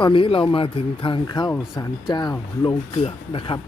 ตอนนี้เรามาถึงทางเข้าศาลเจ้าลงเกือกนะครับ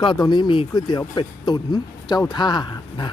ก็ตรงนี้มีก๋วยเตี๋ยวเป็ดตุ๋นเจ้าท่านะ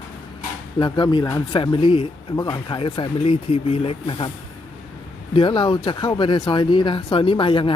แล้วก็มีร้าน Family เมื่อก่อนขาย Family TV เล็กนะครับ เดี๋ยวเราจะเข้าไปในซอยนี้นะ ซอยนี้มายังไง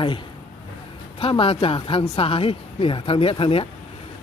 ถ้ามาจากทางซ้ายเนี่ยทางเนี้ยทางเนี้ย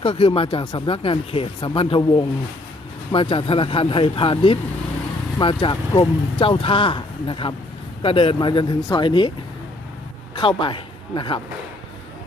ก็คือมาจากสำนักงานเขตสัมพันธวงศ์มาจากธนาคารไทยพาณิชย์ มาจากกรมเจ้าท่านะครับ ก็เดินมาจนถึงซอยนี้ เข้าไปนะครับ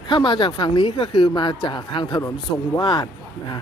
ถ้ามาจากฝั่งนี้ก็คือมาจากทางถนนทรงวาดนะ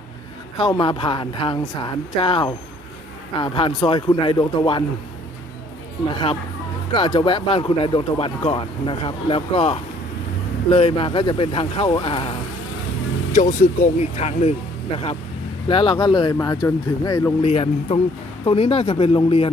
เข้ามาผ่านทางศาลเจ้าอ่าผ่านซอยคุณนายดวงตะวันนะครับ ก็อาจจะแวะบ้านคุณนายดวงตะวันก่อนนะครับ แล้วก็เลยมาก็จะเป็นทางเข้าอ่าโจซือกงอีกทางหนึ่งนะครับ แล้วเราก็เลยมาจนถึงไอ้โรงเรียนตรงตรงนี้น่าจะเป็นโรงเรียน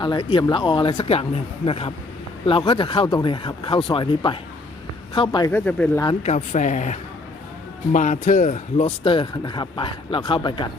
อะไรเอี่ยมละออะไรสักอย่างหนึ่งนะครับ เราก็จะเข้าตรงนี้ครับ เข้าซอยนี้ไป เข้าไปก็จะเป็นร้านกาแฟมาเธอร์โรสเตอร์นะครับไปเราเข้าไปกัน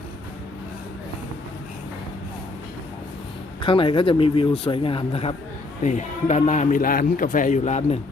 ข้างในก็จะมีวิวสวยงามนะครับ นี่ด้านหน้ามีร้านกาแฟอยู่ร้านหนึ่ง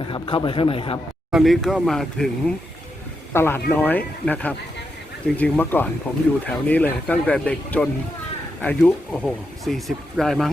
นะครับ เข้าไปข้างในครับ ตอนนี้ก็มาถึงตลาดน้อยนะครับ จริงๆเมื่อก่อนผมอยู่แถวนี้เลย ตั้งแต่เด็กจนอายุโอ้โห40 ได้มั้ง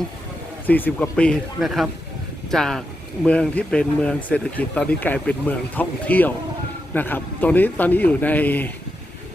40 กว่าปีนะครับ จากเมืองที่เป็นเมืองเศรษฐกิจตอนนี้กลายเป็นเมืองท่องเที่ยวนะครับ ตรงนี้ตอนนี้อยู่ใน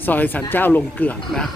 ซอยสันเจ้าลงเกือกนะ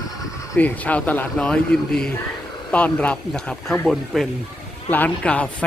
นี่ชาวตลาดน้อยยินดีต้อนรับนะครับ ข้างบนเป็นร้านกาแฟ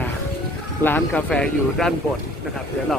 นะร้านกาแฟอยู่ด้านบนนะครับ เดี๋ยวเรา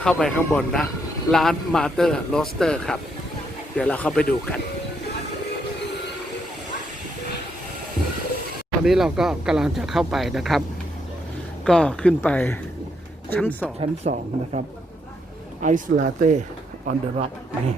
เข้าไปข้างบนนะ ร้านมาเตอร์โรสเตอร์ครับ เดี๋ยวเราเข้าไปดูกัน ตอนนี้เราก็กำลังจะเข้าไปนะครับ ก็ขึ้นไปชั้นสองชั้นสองนะครับไอซ์ลาเต้ออนเดอะร็อกนี่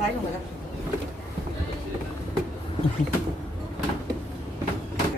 ท้ายของมันนะ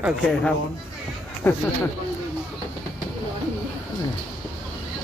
โอเคครับ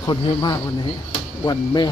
คนเยอะมากวันนี้ วันแม่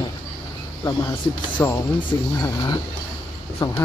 เรามา 12 สิงหา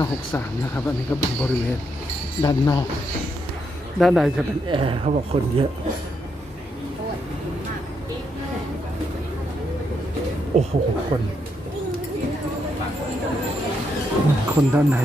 2563 นะครับ อันนี้ก็เป็นบริเวณด้านนอก ด้านในจะเป็นแอร์เขาบอกคนเยอะ โอ้โห คน คนด้านใน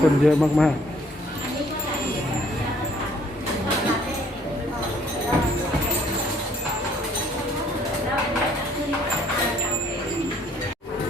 คนเยอะมากๆ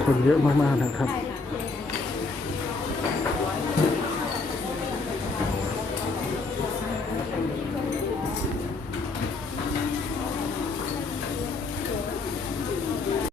คนเยอะมาก ๆ นะครับ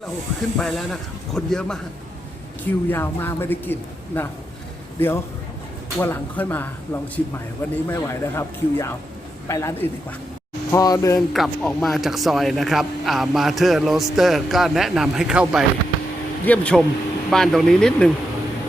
เราขึ้นไปแล้วนะครับ คนเยอะมาก คิวยาวมากไม่ได้กินนะ เดี๋ยววันหลังค่อยมาลองชิมใหม่ วันนี้ไม่ไหวนะครับ คิวยาวไปร้านอื่นดีกว่า พอเดินกลับออกมาจากซอยนะครับมาเธอร์โรสเตอร์ก็แนะนำให้เข้าไปเยี่ยมชมบ้านตรงนี้นิดนึง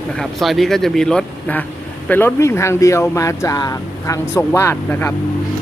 นะครับ ซอยนี้ก็จะมีรถนะเป็นรถวิ่งทางเดียวมาจากทางทรงวาดนะครับ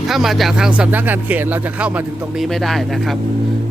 ถ้ามาจากทางสำนักงานเขตเราจะเข้ามาถึงตรงนี้ไม่ได้นะครับ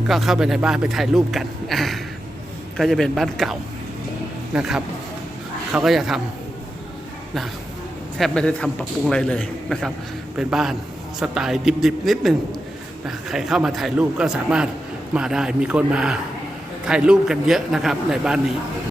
ก็เข้าไปในบ้านไปถ่ายรูปกันก็จะเป็นบ้านเก่านะครับ เขาก็จะทำนะแทบไม่ได้ทำปรับปรุงอะไรเลยนะครับ เป็นบ้านสไตล์ดิบๆนิดนึงนะใครเข้ามาถ่ายรูปก็สามารถมาได้มีคนมาถ่ายรูปกันเยอะนะครับในบ้านนี้